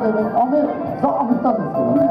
までね雨ザー降ったんですけどね。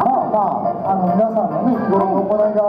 まあまああの皆さんのね日頃の行いが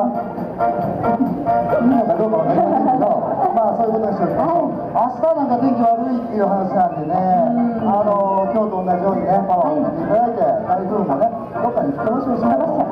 いいのかどうかわかりませんけどまあそういうことにしておきましょう明日なんか天気悪いっていう話なんでねあの今日と同じようにねパワーを入れていただいて台風もねどっかに吹き飛ばしをしながらね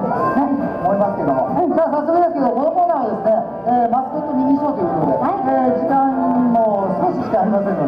思いますけども。じゃあ早速ですけどこのコーナーはですね、えーマスコットミニショーということで、えー時間も少ししかありませんので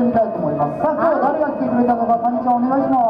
ってみたいと思います。さあ今日は誰が来てくれたのか谷ちゃんお願いします。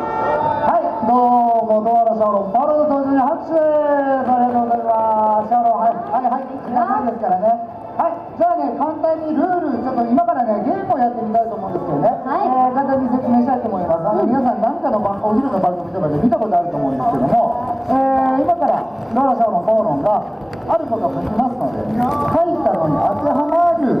からね。はい、じゃあね、簡単にルール、ちょっと今からね、ゲームをやってみたいと思うんですけどね。はいえー簡単に説明したいと思います。あの、皆さん、何かの番、お昼の番組とかで見たことあると思うんですけども。えー今から、ドアラシャオロン、パロンが。あることが書きますので、書いたのに当てはまる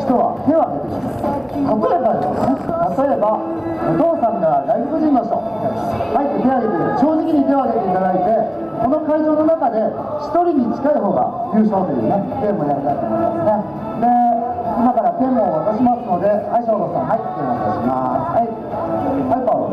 人は手を挙げてください。例えばですね、例えば、お父さんが外国人の人、はい、手を挙げて、正直に手を挙げていただいて、この会場の中で1人に近い方が優勝というね、ゲームをやりたいと思いますね。で、今からペンを渡しますので、はい、翔吾さん、はい、ペンを渡します。はい、はい、パウロ。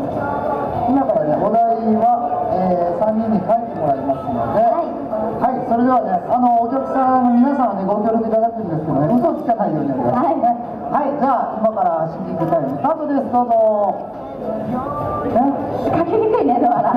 今からね、お題は、え3人に書いてもらいますので、はい、それではね、あのお客さんの皆さんはね、ご協力いただくんですけどね、嘘をつかないようにやってくださいね。はい、じゃあ、今からシンキングタイムスタートです。どうぞ。ね、書きにくいねドアラ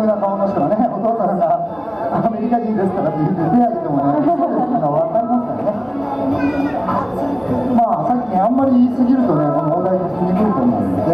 純和風な顔の人がね、お父さんがアメリカ人ですとかって言って手挙げてもね、そうですのは分かりますからね。まあ、さっきね、あんまり言い過ぎるとね、このお題が気にくると思うので、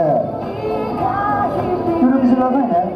協力してくださいね。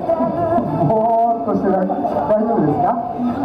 ぼーっとして大丈夫ですか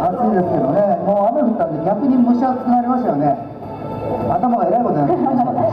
暑いですけどね、もう雨降ったんで逆に蒸し暑くなりましたよね。頭がえらいことになってきましたね。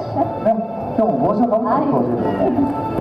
今日も帽子をかぶってる登場でございます。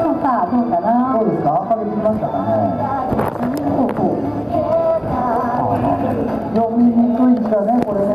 そうかどうかなどうですか明るくきました。かねそう。そう。読みにくい字だねこれね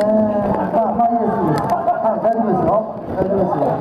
まあまあいいですいいですはい大丈夫ですよ大丈夫ですよ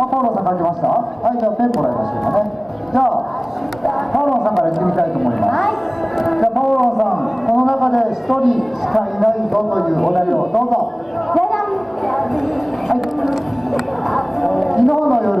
あパウロさん書きましたはいじゃあペンもらいましょう。かねじゃあパウロさんから言ってみたいと思いますはいじゃあパウロさんこの中で一人しかいないぞという。お題をどう。ぞじゃじゃんはい昨日の夜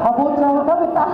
かぼちゃを食べた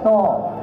食べた人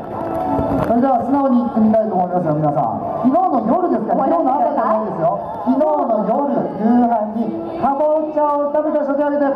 それでは素直に言ってみたいと思いますよ皆さん。昨日の夜ですから昨日の朝じゃないですよ。昨日の夜夕飯にかぼちゃを食べた人手挙げて。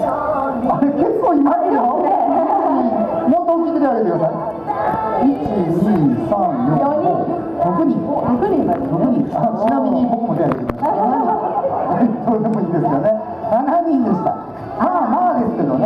あれ結構いますよ。もっと大きく手挙げてください。1 2 3 4 5 6人。6人。まで6人。あちなみに僕も手挙げてください。はい。どうでもいいですよね7人でしたまあまあですけどね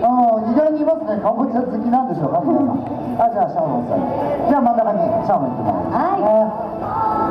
うん意外にいますねかぼちゃ好きなんでしょうか皆さん。あじゃあシャオロンさんじゃあ真ん中にシャオロン行ってもらいます、ね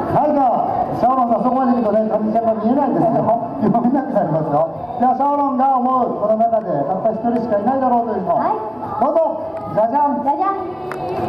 はいじゃあシャオロンさんそこまで見るとねかみちゃんが見えないですよ読めなくなりますよじゃあシャオロンが思うこの中でたった一人しかいないだろうという人、はいどうぞじゃじゃんじゃじゃん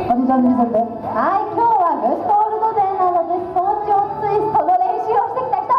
かみちゃんに見せてはい今日はグストールドデーなので早朝ツイストの練習をしてきた人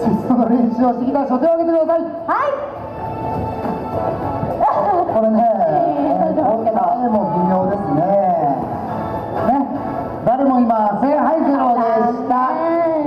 シストの練習をしてきた人手を挙げてくださいはいません。はい、ゼロでした。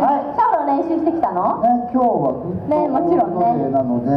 はシャオロン練習してきたの？い。ね、今日はねもちろんねなので、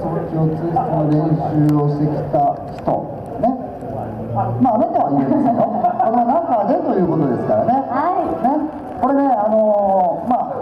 早朝ツイストの練習をしてきた人。ね。まあ、あなたはいいですよ。この中でということですからね。はいね、これね、あのーまあ、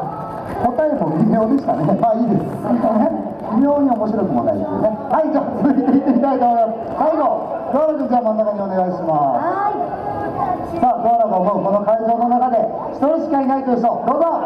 答えも微妙でしたね。まあいいです。ね、微妙に面白くもないですよね。はい、じゃあ続いていってみたいと思います。最後、ドアラ君じゃあ真ん中にお願いしまはいす。さあ、ドアラが思うこの会場の中で一人しかいないという人、どうぞ。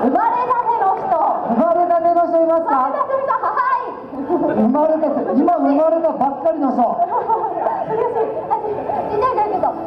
生まれたての人生まれたての人いますか？生まれたての人ははい生まれたて、今生まれたばっかりの人。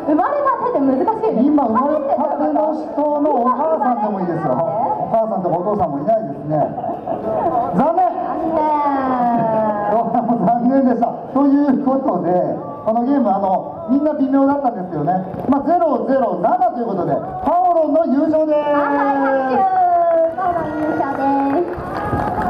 生まれたてって難しいね今生まれたての人のお母さんでもいいですよ。お母さんとかお父さんもいないですね。残念残念ことでこのゲームあのみんな微妙だったんですけどね、まあ、007ということでパオロンの優勝です。パオロン優勝です。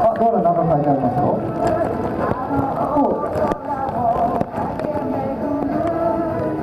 あドーラなんか書いてありますよ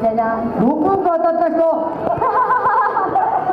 じゃじゃん。6分間当たった人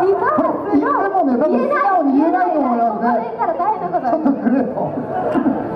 いたこれ言ってもね多分素直に言えないと思いますね言ったら大変なことちょっとくれと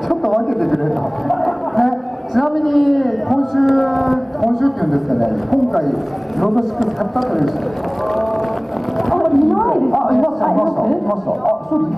ちょっと分けてくれと、ね、ちなみに今週今週っていうんですかね今回ロードシックス買ったという人あ、いないです。ねあいましたいましたいましたあ一人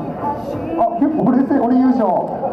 あ結構冷静俺優勝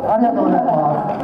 ありがとうございます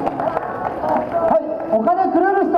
はいお金くれる人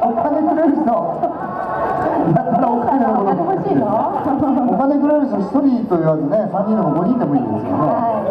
お金くれる人だったらお金のこと。お金くれる人一人と言わずね三人でも五人でもいいですよねはい。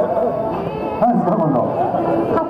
何ですか今度小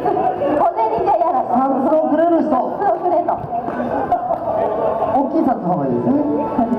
銭じゃ嫌だと。札をくれる人そうくれと。大きいですね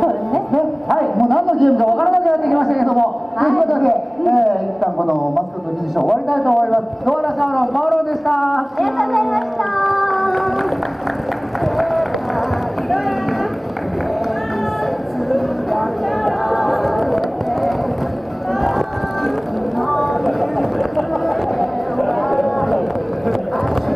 そうですね。ね、はい、もう何のゲームか分からなくなってきましたけども、はいということで、えー、一旦このマスコット認証終わりたいと思います。ドアラシャオロン、マオロンでした。ありがとうございました。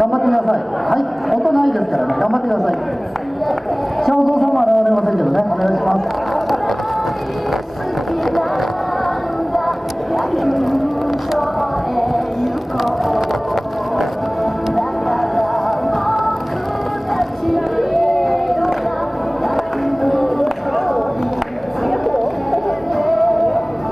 頑張ってください。はい、音ないですからね、頑張ってください。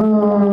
ブー